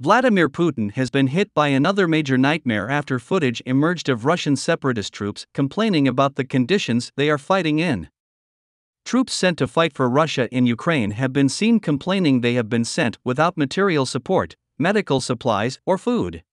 Vladimir Putin has been hit by another major nightmare after footage emerged of Russian separatist troops complaining about the conditions they are fighting in. Troops sent to fight for Russia in Ukraine have been seen complaining they have been sent without material support, medical supplies, or food.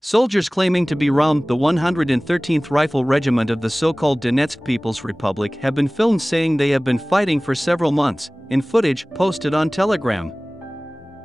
Soldiers claiming to be from the 113th Rifle Regiment of the so called Donetsk People's Republic have been filmed saying they have been fighting for several months, in footage posted on Telegram.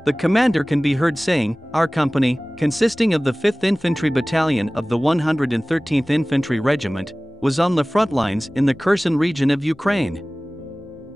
The commander can be heard saying, Our company, consisting of the 5th Infantry Battalion of the 113th Infantry Regiment, was on the front lines in the Kherson region of Ukraine.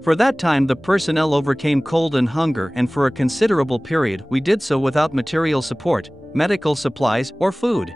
For that time, the personnel overcame cold and hunger, and for a considerable period, we did so without material support, medical supplies, or food.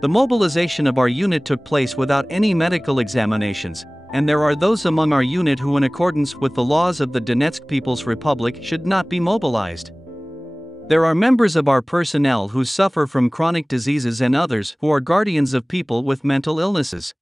The mobilization of our unit took place without any medical examinations, and there are those among our unit who, in accordance with the laws of the Donetsk People's Republic, should not be mobilized. There are members of our personnel who suffer from chronic diseases and others who are guardians of people with mental illnesses.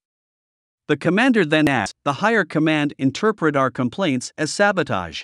The commander then asked the higher command interpret our complaints as sabotage.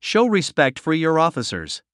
Show respect for your officers.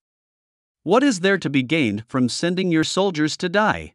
What is there to be gained from sending your soldiers to die?